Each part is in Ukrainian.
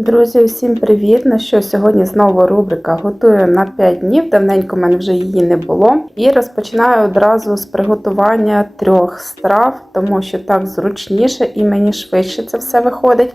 Друзі, всім привіт! Ну що, сьогодні знову рубрика Готую на 5 днів. Давненько в мене вже її не було. І розпочинаю одразу з приготування трьох страв, тому що так зручніше і мені швидше це все виходить.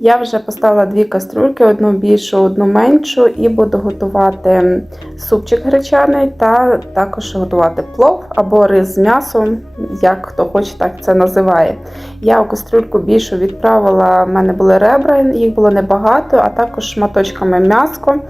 Я вже поставила дві каструльки, одну більшу, одну меншу, і буду готувати супчик гречаний та також готувати плов або рис з м'ясом, як хто хоче, так це називає. Я у кастрюльку більшу відправила, в мене були ребра, їх було небагато, а також шматочками м'яско.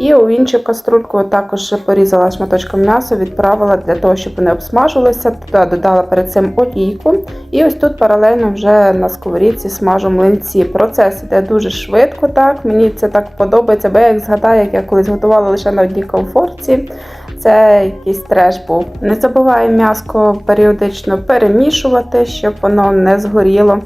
І у іншу каструльку також порізала шматочком м'ясо, відправила для того, щоб вони обсмажилися. Туди додала перед цим олійку. І ось тут паралельно вже на сковорідці смажу млинці. Процес іде дуже швидко. так, Мені це так подобається, бо я як згадаю, як я колись готувала лише на одній комфорті. Це якийсь треш був. Не забуваю м'яско періодично перемішувати, щоб воно не згоріло.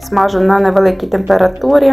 Смажу на невеликій температурі.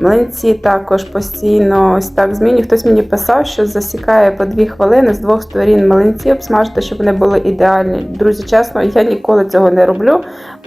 Млинці також постійно ось так змінюю. Хтось мені писав, що засікає по 2 хвилини з двох сторін млинці обсмажити, щоб вони були ідеальні. Друзі, чесно, я ніколи цього не роблю,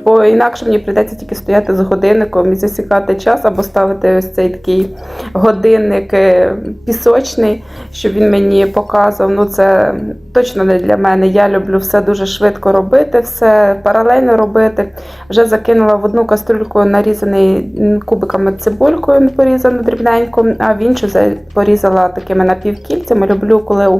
бо інакше мені прийдеться тільки стояти з годинником і засікати час або ставити ось цей такий годинник е, пісочний, щоб він мені показував. Ну це точно не для мене. Я люблю все дуже швидко робити, все паралельно робити. Вже закинула в одну кастрюльку нарізаний кубиками цибулькою, порізану дрібненько, а в іншу порізала такими напівкільцями. Люблю, коли у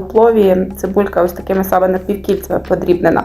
плові цибулька ось такими саме напівкільцями подрібнена.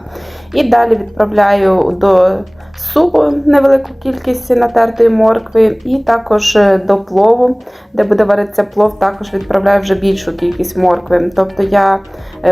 І далі відправляю до супу невелику кількість натертої моркви, і також до плову, де буде варитися плов, також відправляю вже більшу кількість моркви. Тобто я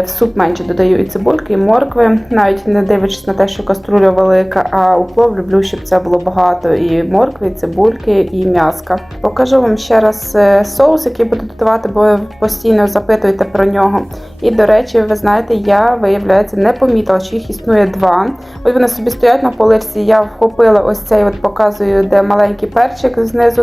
в суп менше додаю і цибульки, і моркви, навіть не дивлячись на те, що каструля велика, а у плов люблю, щоб це було багато і моркви, і цибульки, і м'яска. Покажу вам ще раз соус, який буду додавати, бо ви постійно запитуєте про нього. І, до речі, ви знаєте, я, виявляється, не помітила, що їх існує два. Ось вони собі стоять на поличці. Я вхопила ось цей, от показую, де маленький перчик знизу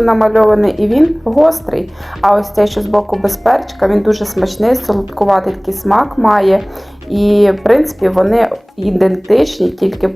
намальований, і він гострий. А ось цей, що з боку без перчика, він дуже смачний, солодкуватий такий смак має. І, в принципі, вони ідентичні, тільки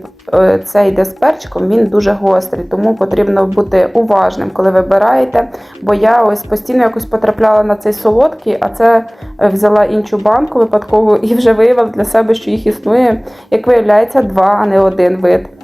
цей йде з перчиком, він дуже гострий, тому потрібно бути уважним, коли вибираєте. Бо я ось постійно якось потрапляла на цей солодкий, а це взяла іншу банку випадково і вже виявила для себе, що їх існує, як виявляється, два, а не один вид.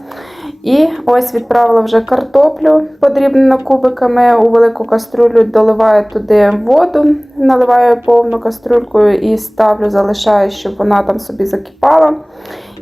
І ось відправила вже картоплю подрібнено кубиками у велику каструлю, доливаю туди воду, наливаю повну кастрюльку і ставлю, залишаю, щоб вона там собі закипала.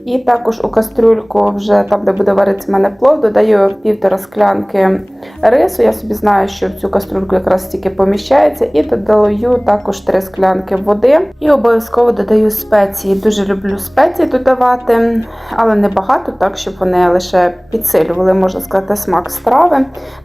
І також у кастрюльку, вже там, де буде варитися в мене плов, додаю півтора склянки рису. Я собі знаю, що в цю кастрюльку якраз тільки поміщається. І додаю також 3 склянки води. І обов'язково додаю спеції. Дуже люблю спеції додавати, але не багато, так, щоб вони лише підсилювали, можна сказати, смак страви.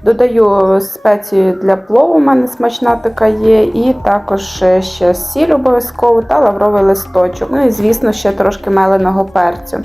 Додаю спецію для плову, у мене смачна така є. І також ще сіль обов'язково та лавровий листочок. Ну і, звісно, ще трошки меленого перцю.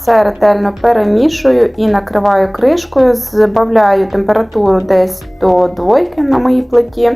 Все ретельно перемішую і накриваю кришкою, збавляю температуру десь до двойки на моїй плиті,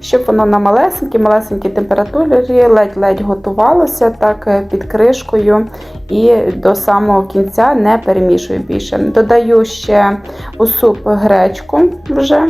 щоб воно на малесенькій малесенькій температурі ледь-ледь готувалося так під кришкою і до самого кінця не перемішую більше. Додаю ще у суп гречку вже,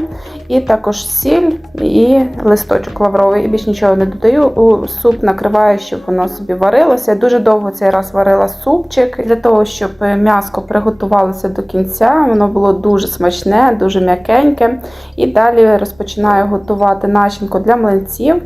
і також сіль і листочок лавровий. І більш нічого не додаю. У суп накриваю, щоб воно собі варилося. Я дуже довго цей раз варила супчик для того, щоб м'яско приготувалося до кінця. Воно було дуже смачне, дуже м'якеньке. І далі розпочинаю готувати начинку для млинців.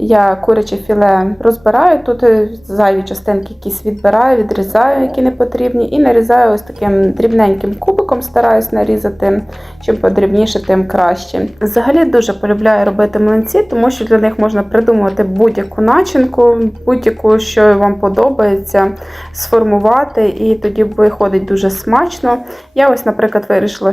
Я куряче філе розбираю, тут зайві частинки якісь відбираю, відрізаю, які не потрібні, і нарізаю ось таким дрібненьким кубиком, стараюсь нарізати, чим подрібніше, тим краще. Взагалі дуже полюбляю робити млинці, тому що для них можна придумувати будь-яку начинку, будь-яку, що вам подобається, сформувати, і тоді виходить дуже смачно. Я ось, наприклад, вирішила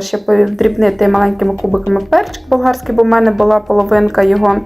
ще подрібнити маленькими кубиками перчик болгарський, бо в мене була половинка його.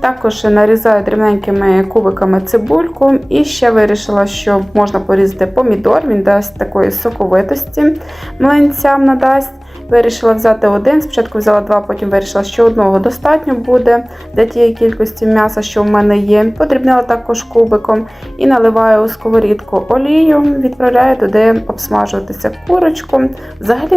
Також нарізаю дрібненькими кубиками цибульку. І ще вирішила, що можна порізати помідор, він дасть такої соковитості млинцям надасть. Вирішила взяти один. Спочатку взяла два, потім вирішила, що одного достатньо буде для тієї кількості м'яса, що в мене є. Подрібнила також кубиком і наливаю у сковорідку олію, відправляю туди обсмажуватися курочку. Взагалі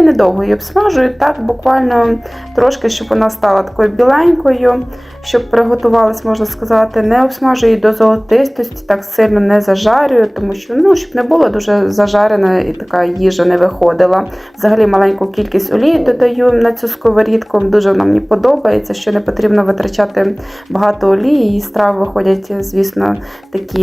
недовго її обсмажую, так буквально трошки, щоб вона стала такою біленькою, щоб приготувалась, можна сказати, не обсмажую її до золотистості, так сильно не зажарюю, тому що ну, щоб не було дуже зажарена і така їжа не виходила. Взагалі маленьку кількість олії додаю на цю сковорідку. Дуже вона мені подобається, що не потрібно витрачати багато олії, і страви виходять, звісно, такі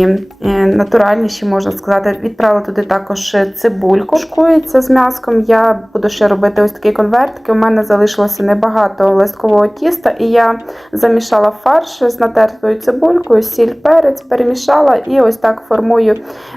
е, натуральніші, можна сказати. Відправила туди також цибульку, шкується з м'яском. Я буду ще робити ось такі конвертики. У мене залишилося небагато листкового тіста, і я замішала фарш з натертою цибулькою, сіль, перець, перемішала і ось так формую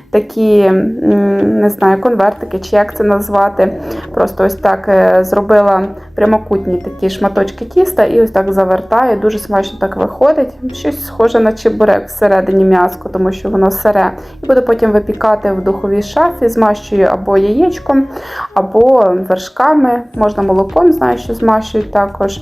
такі, не знаю, конвертики, чи як це назвати. Просто ось так е, зробила прямокутні такі шматочки тіста і ось так завертаю. Дуже смачно так виходить. Щось схоже на чебурек всередині м'яско, тому що воно сире. І буду потім випікати в духовій шафі, змащую або яєчком, або вершками, можна молоком, знаю, що змащують також.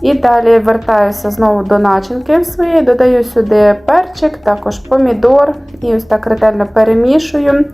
І далі вертаюся знову до начинки своєї, додаю сюди перчик, також помідор. І ось так ретельно перемішую.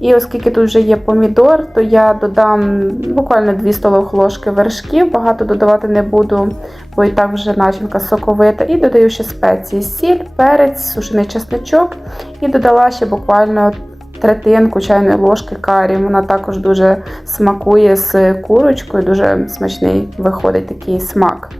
І оскільки тут вже є помідор, то я додам буквально 2 столових ложки вершків, багато додавати не буду, бо і так вже начинка соковита. І додаю ще спеції: сіль, перець, сушений чесничок. І додала ще буквально третинку чайної ложки карі. Вона також дуже смакує з курочкою, дуже смачний виходить такий смак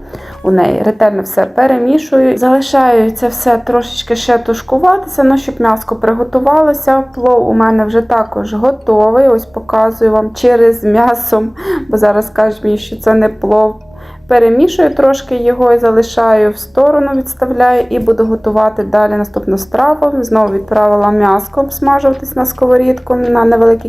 у неї. Ретельно все перемішую. Залишаю це все трошечки ще тушкуватися, ну, щоб м'яско приготувалося. Плов у мене вже також готовий. Ось показую вам через м'ясо, бо зараз кажуть мені, що це не плов. Перемішую трошки його і залишаю в сторону, відставляю і буду готувати далі наступну страву. Знову відправила м'яско обсмажуватись на сковорідку на невеликій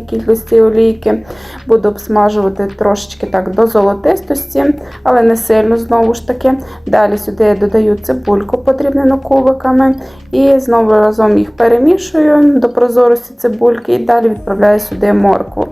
кількості олійки. Буду обсмажувати трошечки так до золотистості, але не сильно знову ж таки. Далі сюди додаю цибульку, подрібнену кубиками, і знову разом їх перемішую до прозорості цибульки, і далі відправляю сюди моркву.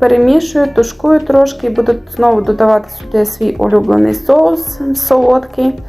Перемішую, тушкую трошки і буду знову додавати сюди свій улюблений соус солодкий,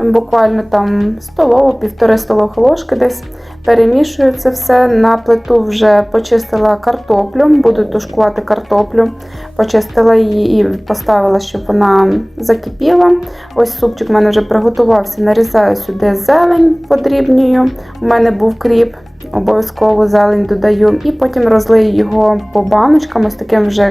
буквально там столову, півтори столових ложки десь. Перемішую це все. На плиту вже почистила картоплю, буду тушкувати картоплю, почистила її і поставила, щоб вона закипіла. Ось супчик у мене вже приготувався. Нарізаю сюди зелень подрібнюю. У мене був кріп. Обов'язково зелень додаю, і потім розлию його по баночкам, ось таким вже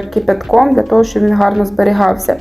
кипятком, для того, щоб він гарно зберігався.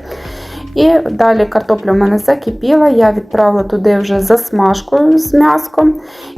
І далі картопля в мене закипіла, я відправила туди вже засмажкою з м'яском,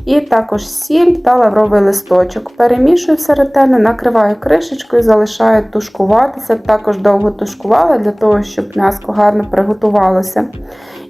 і також сіль та лавровий листочок. Перемішую все ретельно, накриваю кришечкою, залишаю тушкуватися. Також довго тушкувала, для того, щоб м'яско гарно приготувалося.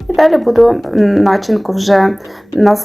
І далі буду начинку вже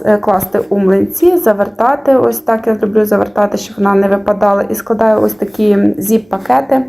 е, класти у млинці, завертати. Ось так я люблю завертати, щоб вона не випадала. І складаю ось такі зіп-пакети.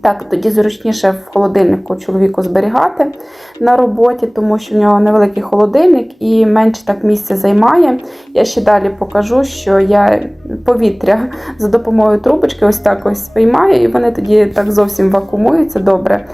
Так, тоді зручніше в холодильнику чоловіку зберігати на роботі, тому що в нього невеликий холодильник і менше так місця займає. Я ще далі покажу, що я повітря за допомогою трубочки ось так ось виймаю, і вони тоді так зовсім вакуумуються добре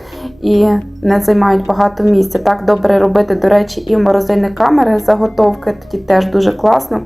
і не займають багато місця. Так добре робити, до речі, і в морозильні камери заготовки, тоді теж дуже класно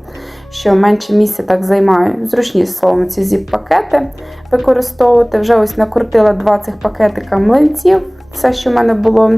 що менше місця так займає. Зручні словом ці зіп-пакети використовувати. Вже ось накрутила два цих пакетика млинців. Все, що в мене було,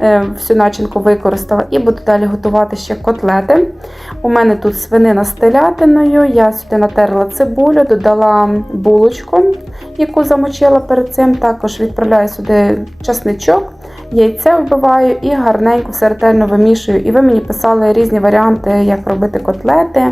е, всю начинку використала, і буду далі готувати ще котлети. У мене тут свинина з телятиною, я сюди натерла цибулю, додала булочку, яку замочила перед цим. Також відправляю сюди часничок, яйце вбиваю і гарненько все ретельно вимішую. І ви мені писали різні варіанти, як робити котлети,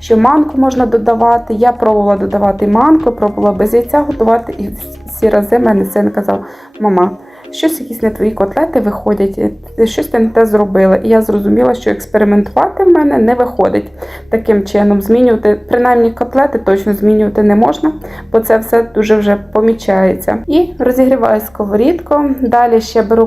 що манку можна додавати. Я пробувала додавати манку, пробувала без яйця готувати, і всі рази мене син казав, мама щось якісь не твої котлети виходять, щось ти не те зробила. І я зрозуміла, що експериментувати в мене не виходить таким чином. Змінювати, принаймні котлети точно змінювати не можна, бо це все дуже вже помічається. І розігріваю сковорідку. Далі ще беру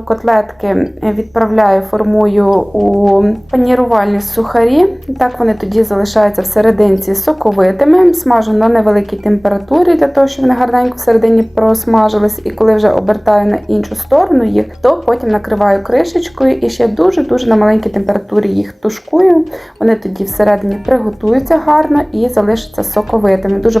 котлетки, відправляю, формую у панірувальні сухарі. Так вони тоді залишаються всерединці соковитими. Смажу на невеликій температурі, для того, щоб вони гарненько всередині просмажились. І коли вже обертаю на іншу сторону, сторону їх, то потім накриваю кришечкою і ще дуже-дуже на маленькій температурі їх тушкую. Вони тоді всередині приготуються гарно і залишаться соковитими. Дуже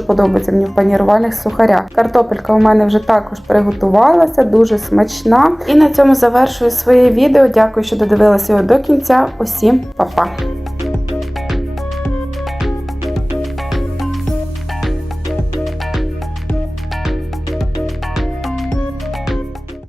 подобається мені в панірувальних сухарях. Картопелька у мене вже також приготувалася, дуже смачна. І на цьому завершую своє відео. Дякую, що додивилися його до кінця. Усім па-па!